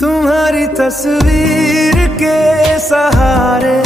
तुम्हारी तस्वीर के सहारे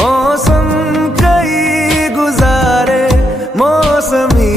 मौसम कई गुजारे मौसमी